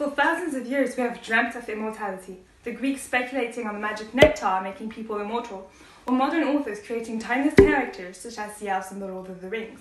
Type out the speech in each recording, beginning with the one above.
For thousands of years, we have dreamt of immortality, the Greeks speculating on the magic nectar making people immortal, or modern authors creating timeless characters such as the elves in The Lord of the Rings.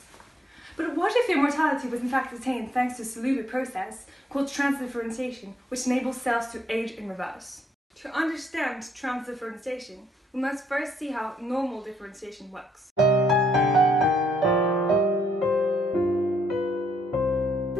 But what if immortality was in fact attained thanks to a cellular process called transdifferentiation, which enables cells to age in reverse? To understand transdifferentiation, we must first see how normal differentiation works.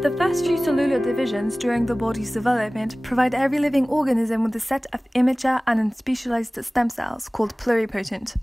The first few cellular divisions during the body's development provide every living organism with a set of immature and unspecialized stem cells called pluripotent.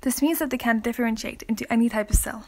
This means that they can differentiate into any type of cell.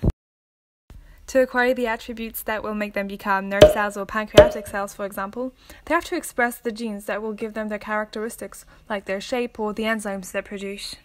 To acquire the attributes that will make them become nerve cells or pancreatic cells, for example, they have to express the genes that will give them their characteristics, like their shape or the enzymes they produce.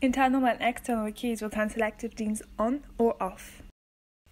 Internal and external cues will turn selective genes on or off.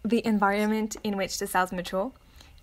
The environment in which the cells mature,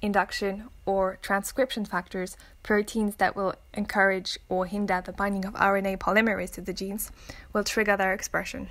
induction, or transcription factors, proteins that will encourage or hinder the binding of RNA polymerase to the genes, will trigger their expression.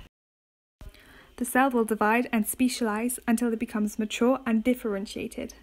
The cell will divide and specialize until it becomes mature and differentiated.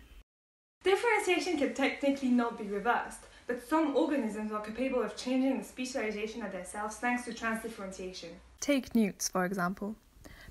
Differentiation can technically not be reversed, but some organisms are capable of changing the specialization of their cells thanks to transdifferentiation. Take newts, for example.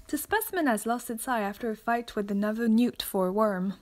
The specimen has lost its eye after a fight with another newt for a worm.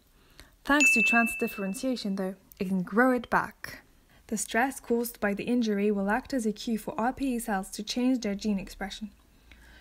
Thanks to transdifferentiation, though, it can grow it back. The stress caused by the injury will act as a cue for RPE cells to change their gene expression.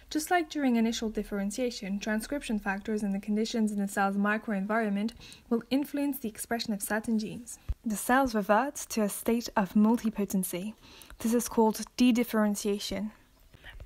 Just like during initial differentiation, transcription factors and the conditions in the cell's microenvironment will influence the expression of certain genes. The cells revert to a state of multipotency. This is called dedifferentiation.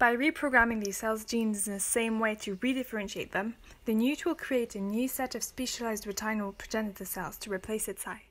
By reprogramming these cells' genes in the same way to redifferentiate them, the newt will create a new set of specialized retinal progenitor cells to replace its eye.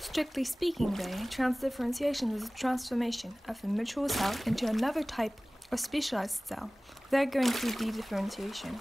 Strictly speaking, though, transdifferentiation is a transformation of a mature cell into another type or specialized cell without going through dedifferentiation.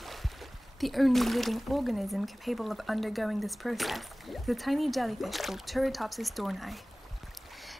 The only living organism capable of undergoing this process is a tiny jellyfish called Turritopsis dohrnii.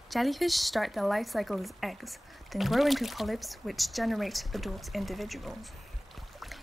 Jellyfish start their life cycle as eggs, then grow into polyps which generate adult individuals.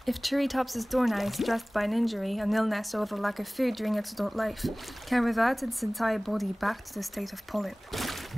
If Turritopsis dohrnii is stressed by an injury, an illness, or the lack of food during its adult life, can revert its entire body back to the state of polyp.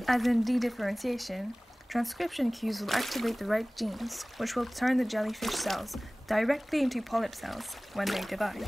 As in dedifferentiation, transcription cues will activate the right genes, which will turn the jellyfish cells directly into polyp cells when they divide.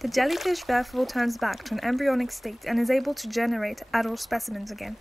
The jellyfish therefore turns back to an embryonic state and is able to generate adult specimens again.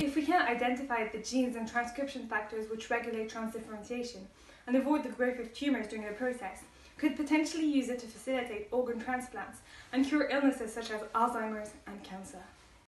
If we can identify the genes and transcription factors which regulate transdifferentiation and avoid the growth of tumors during the process, could potentially use it to facilitate organ transplants and cure illnesses such as Alzheimer's and cancer.